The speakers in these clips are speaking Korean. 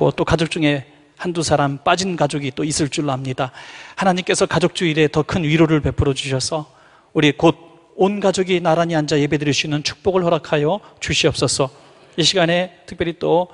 하고 또 가족 중에 한두 사람 빠진 가족이 또 있을 줄로 압니다. 하나님께서 가족 주일에 더 큰 위로를 베풀어 주셔서 우리 곧 온 가족이 나란히 앉아 예배 드릴 수 있는 축복을 허락하여 주시옵소서. 이 시간에 특별히 또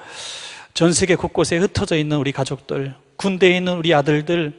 전 세계 곳곳에 흩어져 있는 우리 가족들, 군대에 있는 우리 아들들,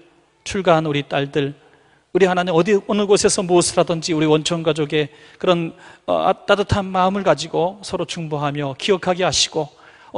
출가한 우리 딸들, 우리 하나님 어디 어느 곳에서 무엇을 하든지 우리 원천 가족의 그런 어, 따뜻한 마음을 가지고 서로 중보하며 기억하게 하시고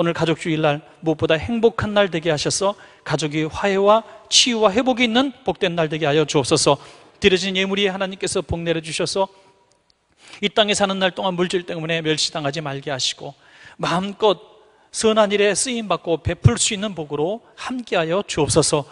오늘 가족 주일날 무엇보다 행복한 날 되게 하셔서 가족이 화해와 치유와 회복이 있는 복된 날 되게 하여 주옵소서. 드려진 예물이 하나님께서 복 내려 주셔서 이 땅에 사는 날 동안 물질 때문에 멸시당하지 말게 하시고 마음껏 선한 일에 쓰임 받고 베풀 수 있는 복으로 함께하여 주옵소서.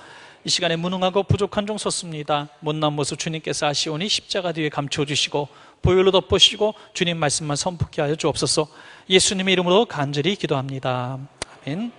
이 시간에 무능하고 부족한 종 섰습니다. 못난 모습 주님께서 아시오니 십자가 뒤에 감춰 주시고 보혈로 덮으시고 주님 말씀만 선포케 하여 주옵소서. 예수님의 이름으로 간절히 기도합니다. 아멘.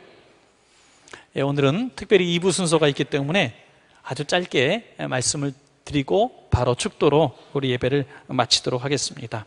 예, 오늘은 특별히 2부 순서가 있기 때문에 아주 짧게 말씀을 드리고 바로 축도로 우리 예배를 마치도록 하겠습니다.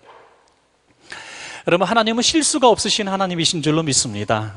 여러분 하나님은 실수가 없으신 하나님이신 줄로 믿습니다.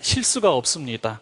실수가 없습니다.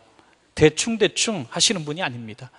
대충대충 하시는 분이 아닙니다.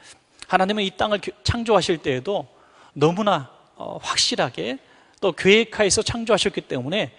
하나님은 이 땅을 창조하실 때에도 너무나 어, 확실하게 또 계획하에서 창조하셨기 때문에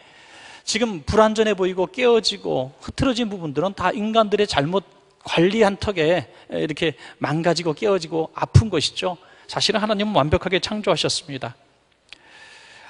지금 불완전해 보이고 깨어지고 흐트러진 부분들은 다 인간들의 잘못 관리한 턱에 이렇게 망가지고 깨어지고 아픈 것이죠. 사실은 하나님은 완벽하게 창조하셨습니다.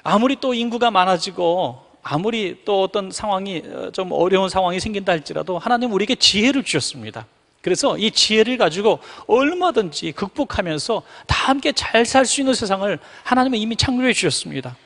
아무리 또 인구가 많아지고 아무리 또 어떤 상황이 어, 좀 어려운 상황이 생긴다 할지라도 하나님 우리에게 지혜를 주셨습니다. 그래서 이 지혜를 가지고 얼마든지 극복하면서 다 함께 잘 살 수 있는 세상을 하나님은 이미 창조해 주셨습니다.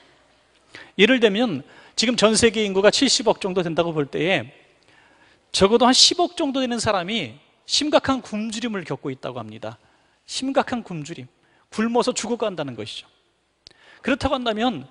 예를 들면 지금 전 세계 인구가 70억 정도 된다고 볼 때에 적어도 한 10억 정도 되는 사람이 심각한 굶주림을 겪고 있다고 합니다. 심각한 굶주림. 굶어서 죽어간다는 것이죠. 그렇다고 한다면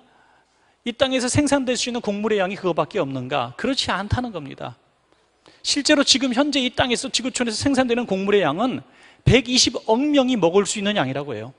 이 땅에서 생산될 수 있는 곡물의 양이 그거밖에 없는가? 그렇지 않다는 겁니다. 실제로 지금 현재 이 땅에서 지구촌에서 생산되는 곡물의 양은 120억 명이 먹을 수 있는 양이라고 해요.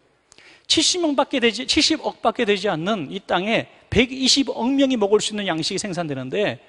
70명밖에 되지 70억밖에 되지 않는 이 땅에 120억 명이 먹을 수 있는 양식이 생산되는데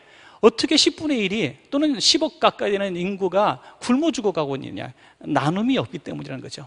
어떻게 10분의 1이 또는 10억 가까이 되는 인구가 굶어 죽어가고 있느냐? 나눔이 없기 때문이라는 거죠.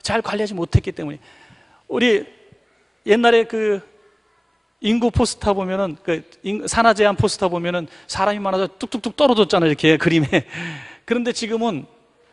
잘 관리하지 못했기 때문에 우리 옛날에 그 인구 포스터 보면은 그 산하 제한 포스터 보면은 사람이 많아서 뚝뚝뚝 떨어졌잖아요 이렇게 그림에 그런데 지금은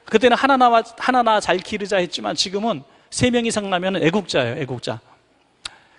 그때는 하나 나와 하나 나 잘 기르자 했지만 지금은 세 명 이상 나면 애국자예요 애국자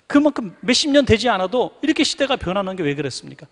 그만큼 몇십 년 되지 않아도 이렇게 시대가 변하는 게 왜 그랬습니까?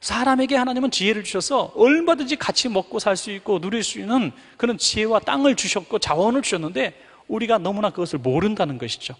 사람에게 하나님은 지혜를 주셔서 얼마든지 같이 먹고 살 수 있고 누릴 수 있는 그런 지혜와 땅을 주셨고 자원을 주셨는데 우리가 너무나 그것을 모른다는 것이죠.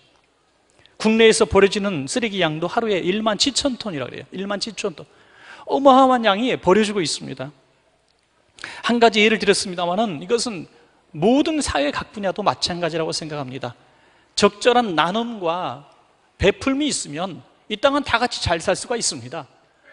국내에서 버려지는 쓰레기 양도 하루에 1만 7천 톤이라고 그래요. 1만 7천 톤. 어마어마한 양이 버려지고 있습니다. 한 가지 예를 들었습니다만은 이것은 모든 사회 각 분야도 마찬가지라고 생각합니다. 적절한 나눔과 베풀미 있으면 이 땅은 다 같이 잘 살 수가 있습니다.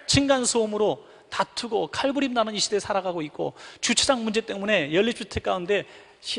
층간소음으로 다투고 칼부림 나는 이 시대에 살아가고 있고 주차장 문제 때문에 연립주택 가운데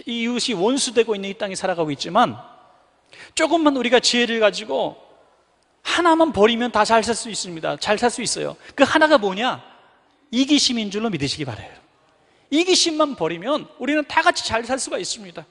이웃이 원수되고 있는 이 땅에 살아가고 있지만 조금만 우리가 지혜를 가지고 하나만 버리면 다 잘 살 수 있습니다. 잘 살 수 있어요. 그 하나가 뭐냐? 이기심인 줄로 믿으시기 바래요. 이기심만 버리면 우리는 다 같이 잘 살 수가 있습니다.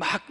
막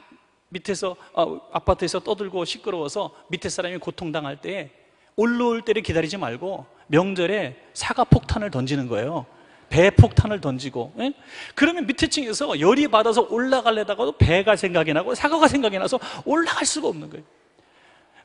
밑에서 어, 아파트에서 떠들고 시끄러워서 밑에 사람이 고통당할 때 올라올 때를 기다리지 말고 명절에 사과 폭탄을 던지는 거예요. 배 폭탄을 던지고 예? 그러면 밑에 층에서 열이 받아서 올라갈래다가도 배가 생각이 나고 사과가 생각이 나서 올라갈 수가 없는 거예요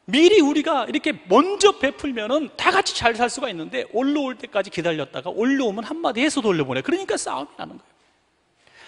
미리 우리가 이렇게 먼저 베풀면은 다 같이 잘 살 수가 있는데 올라올 때까지 기다렸다가 올라오면 한마디 해서 돌려보내 그러니까 싸움이 나는 거예요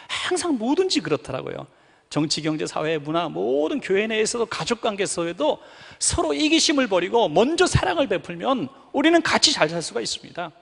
항상 뭐든지 그렇더라고요 정치, 경제, 사회, 문화 모든 교회 내에서도 가족 관계 속에도 서로 이기심을 버리고 먼저 사랑을 베풀면 우리는 같이 잘 살 수가 있습니다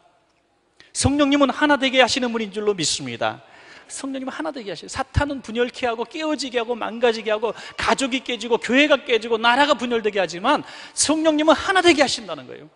성령님은 하나 되게 하시는 분인 줄로 믿습니다. 성령님은 하나 되게 하시요 사탄은 분열케 하고 깨어지게 하고 망가지게 하고 가족이 깨지고 교회가 깨지고 나라가 분열되게 하지만 성령님은 하나 되게 하신다는 거예요.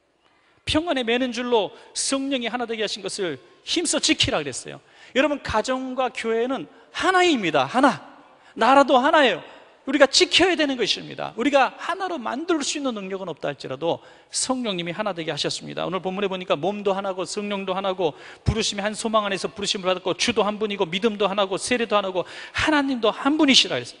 평안에 매는 줄로 성령이 하나 되게 하신 것을 힘써 지키라 그랬어요. 여러분 가정과 교회는 하나입니다. 하나. 나라도 하나예요. 우리가 지켜야 되는 것입니다. 우리가 하나로 만들 수 있는 능력은 없다 할지라도 성령님이 하나 되게 하셨습니다. 오늘 본문에 보니까 몸도 하나고 성령도 하나고 부르심이 한 소망 안에서 부르심을 받았고 주도 한 분이고 믿음도 하나고 세례도 하나고 하나님도 한 분이시라 했어요.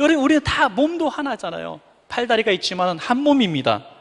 여러분 우리는 다 몸도 하나잖아요. 팔다리가 있지만 한 몸입니다.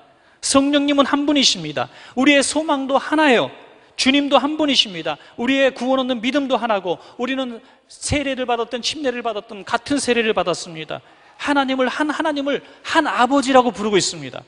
성령님은 한 분이십니다. 우리의 소망도 하나예요. 주님도 한 분이십니다. 우리의 구원 얻는 믿음도 하나고 우리는 세례를 받았던 침례를 받았던 같은 세례를 받았습니다. 하나님을 한 하나님을 한 아버지라고 부르고 있습니다.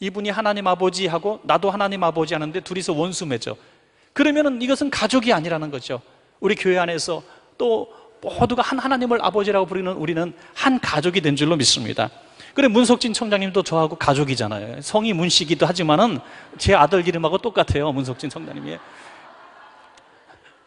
이분이 하나님 아버지 하고 나도 하나님 아버지 하는데 둘이서 원수 맺어. 그러면은 이것은 가족이 아니라는 거죠. 우리 교회 안에서 또 모두가 한 하나님을 아버지라고 부르는 우리는 한 가족이 된 줄로 믿습니다. 그래 문석진 청장님도 저하고 가족이잖아요. 성이 문씨기도 하지만은 제 아들 이름하고 똑같아요. 문석진 청장님이.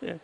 예.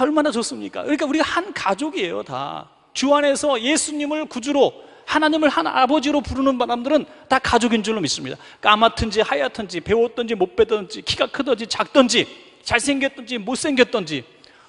얼마나 좋습니까? 그러니까 우리가 한 가족이에요, 다. 주 안에서 예수님을 구주로 하나님을 한 아버지로 부르는 사람들은 다 가족인 줄로 믿습니다. 까맣든지 하얗든지 배웠든지 못 배든지 키가 크든지 작든지 잘생겼든지 못생겼든지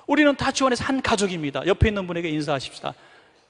우리는 다 주 안에서 한 가족입니다. 옆에 있는 분에게 인사하십시다.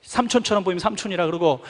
삼촌처럼 보이면 삼촌이라 그러고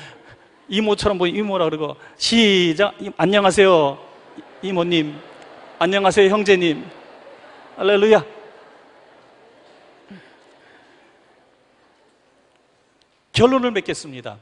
이모처럼 보이면 이모라 그러고 시작 안녕하세요 이모님 안녕하세요 형제님 할렐루야 결론을 맺겠습니다.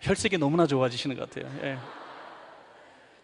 혈색이 너무나 좋아지시는 것 같아요. 예.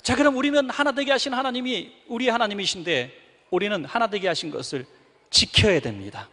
자, 그럼 우리는 하나 되게 하신 하나님이 우리의 하나님이신데 우리는 하나 되게 하신 것을 지켜야 됩니다.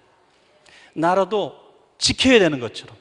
나라도 지켜야 되는 것처럼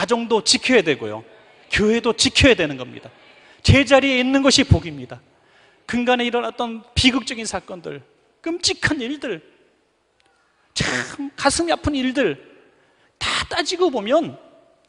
가정도 지켜야 되고요. 교회도 지켜야 되는 겁니다. 제자리에 있는 것이 복입니다. 근간에 일어났던 비극적인 사건들, 끔찍한 일들, 참 가슴이 아픈 일들, 다 따지고 보면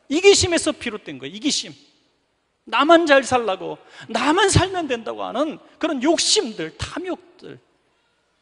이기심에서 비롯된 거예요. 이기심. 나만 잘 살라고, 나만 살면 된다고 하는 그런 욕심들, 탐욕들.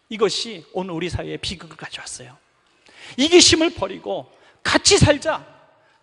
이것이 오늘 우리 사회에 비극을 가져왔어요. 이기심을 버리고 같이 살자.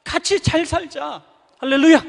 같이 잘 살자. 할렐루야.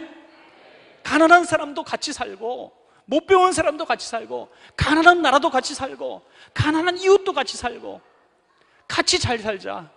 가난한 사람도 같이 살고, 못 배운 사람도 같이 살고, 가난한 나라도 같이 살고, 가난한 이웃도 같이 살고, 같이 잘 살자.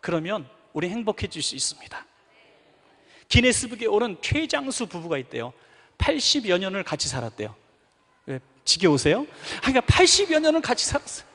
그러면 우리 행복해질 수 있습니다. 기네스북에 오른 최장수 부부가 있대요. 80여 년을 같이 살았대요. 왜? 지겨우세요? 그러니까 80여 년을 같이 살았어요.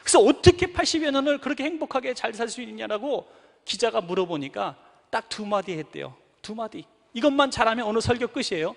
그래서 어떻게 80여 년을 그렇게 행복하게 잘 살 수 있냐라고 기자가 물어보니까 딱 두 마디 했대요. 두 마디. 이것만 잘하면 오늘 설교 끝이에요.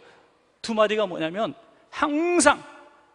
두 마디가 뭐냐면 항상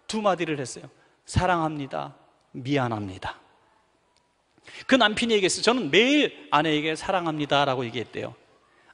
두 마디를 했어요. 사랑합니다. 미안합니다. 그 남편이 얘기했어요. 저는 매일 아내에게 사랑합니다라고 얘기했대요.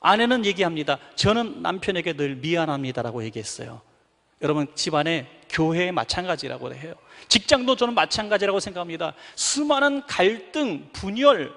아내는 얘기합니다. 저는 남편에게 늘 미안합니다라고 얘기했어요. 여러분 집안에 교회에 마찬가지라고 해요. 직장도 저는 마찬가지라고 생각합니다. 수많은 갈등, 분열,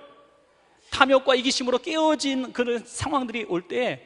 탐욕과 이기심으로 깨어진 그런 상황들이 올 때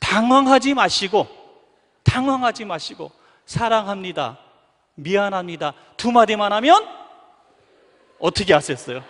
당황하지 마시고 당황하지 마시고 사랑합니다. 미안합니다. 두 마디만 하면 어떻게 하셨어요?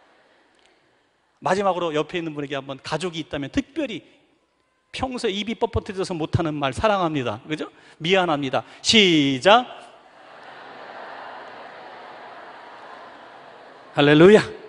마지막으로 옆에 있는 분에게 한번 가족이 있다면 특별히 평소에 입이 뻣뻣해져서 못하는 말 사랑합니다. 그죠? 미안합니다. 시작. 할렐루야.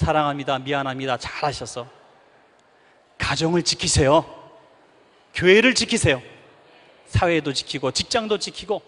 사랑합니다. 미안합니다. 잘하셔서 가정을 지키세요. 교회를 지키세요. 사회도 지키고 직장도 지키고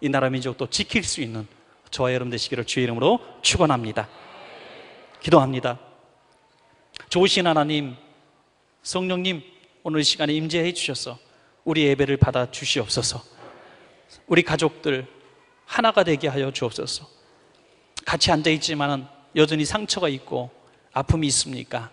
이 나라 민족도 지킬 수 있는 저와 여러분 되시기를 주의 이름으로 축원합니다. 기도합니다. 좋으신 하나님, 성령님, 오늘 시간에 임재해 주셔서 우리 예배를 받아 주시옵소서. 우리 가족들 하나가 되게 하여 주옵소서. 같이 앉아 있지만은 여전히 상처가 있고 아픔이 있습니까?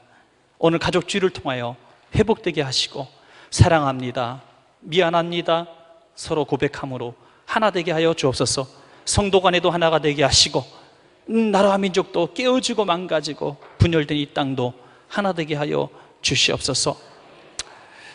오늘 가족 주의를 통하여 회복되게 하시고 사랑합니다. 미안합니다. 서로 고백함으로 하나 되게 하여 주옵소서. 성도 간에도 하나가 되게 하시고 음, 나라와 민족도 깨어지고 망가지고 분열된 이 땅도 하나 되게 하여 주시옵소서.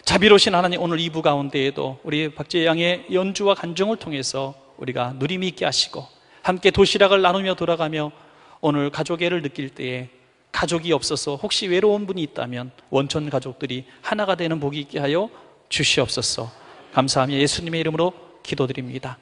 자비로우신 하나님 오늘 이부 가운데에도 우리 박재 양의 연주와 간정을 통해서 우리가 누림 있게 하시고 함께 도시락을 나누며 돌아가며 오늘 가족애를 느낄 때에 가족이 없어서 혹시 외로운 분이 있다면 원천 가족들이 하나가 되는 복이 있게 하여 주시옵소서. 감사하며 예수님의 이름으로 기도드립니다.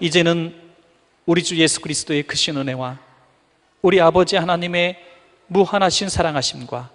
이제는 우리 주 예수 그리스도의 크신 은혜와 우리 아버지 하나님의 무한하신 사랑하심과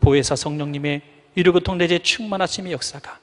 보혜사 성령님의 유료교통 내재 충만하심의 역사가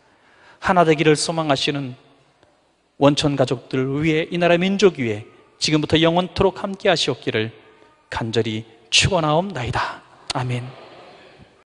하나 되기를 소망하시는 원천 가족들 위해 이 나라 민족 위에 지금부터 영원토록 함께 하시옵기를 간절히 축원하옵나이다. 아멘.